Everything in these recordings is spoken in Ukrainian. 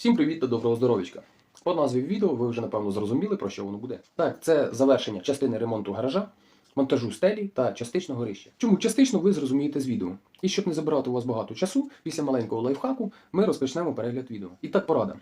Всім привіт та доброго здоров'ячка. По назві відео ви вже напевно зрозуміли, про що воно буде. Так, це завершення частини ремонту гаража, монтажу стелі та частичного горища. Чому частично ви зрозумієте з відео? І щоб не забирати у вас багато часу, після маленького лайфхаку ми розпочнемо перегляд відео. І так порада.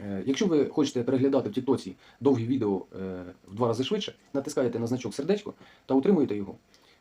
Е, Якщо ви хочете переглядати в Тіктоці довгі відео е, в два рази швидше, натискаєте на значок сердечко та утримуєте його.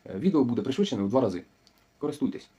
Е, Відео буде пришвидшене в два рази. Користуйтесь.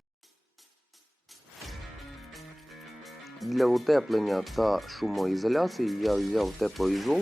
Для утеплення та шумоізоляції я взяв теплоізол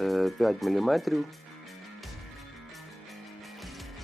е, 5 мм.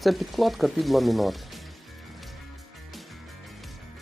Це підкладка під ламінат.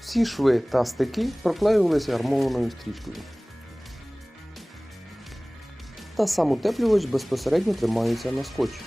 Всі шви та стики проклеювалися армованою стрічкою. Та сам утеплювач безпосередньо тримається на скотчі.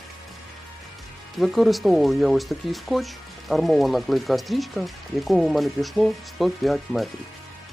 Використовував я ось такий скотч, армована клейка стрічка, якого в мене пішло 105 метрів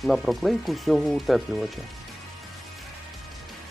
на проклейку всього утеплювача.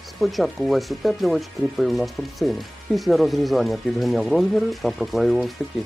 Спочатку весь утеплювач кріпив на струбцини, після розрізання підганяв розміри та проклеював стики.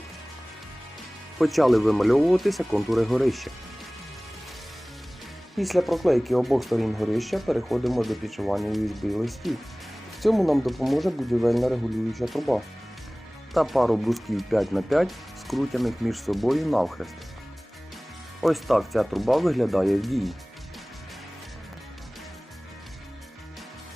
Почали вимальовуватися контури горища. Після проклейки обох сторін горища переходимо до підшивання USB листів. В цьому нам допоможе будівельна регулююча труба та пару брусків 5х5, скрутяних між собою навхрест. Ось так ця труба виглядає в дії.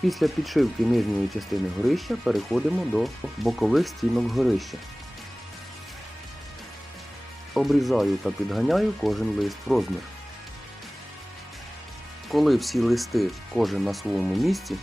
Після підшивки нижньої частини горища переходимо до бокових стінок горища. Обрізаю та підганяю кожен лист в розмір. Коли всі листи кожен на своєму місці,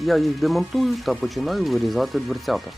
я їх демонтую та починаю вирізати дверцята.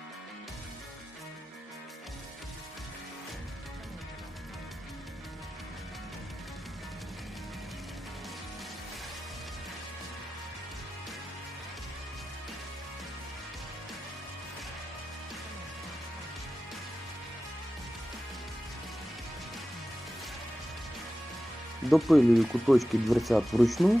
Допилюю куточки дверцят вручну.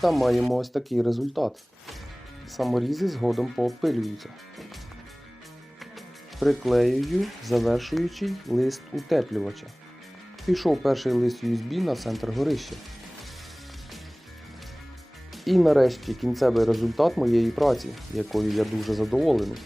Та маємо ось такий результат. Саморізи згодом поопилюються. Приклеюю завершуючий лист утеплювача. Пішов перший лист USB на центр горища. І нарешті кінцевий результат моєї праці, якою я дуже задоволений.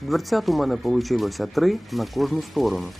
Дверцят у мене вийшло три на кожну сторону.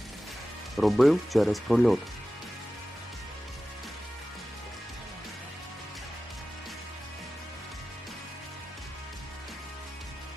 Робив через прольот.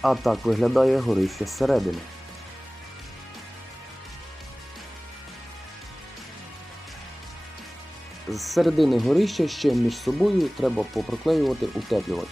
А так виглядає горище зсередини. З середини горища ще між собою треба попроклеювати утеплювач.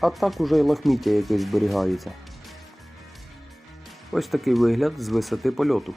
А так уже й лахміття якесь зберігається. Ось такий вигляд з висоти польоту.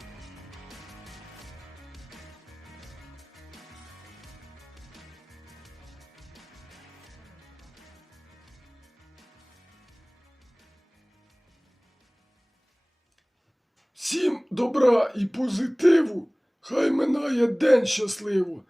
Всім добра і позитиву, хай минає день щасливо.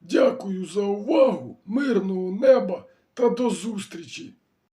Дякую за увагу, мирного неба та до зустрічі!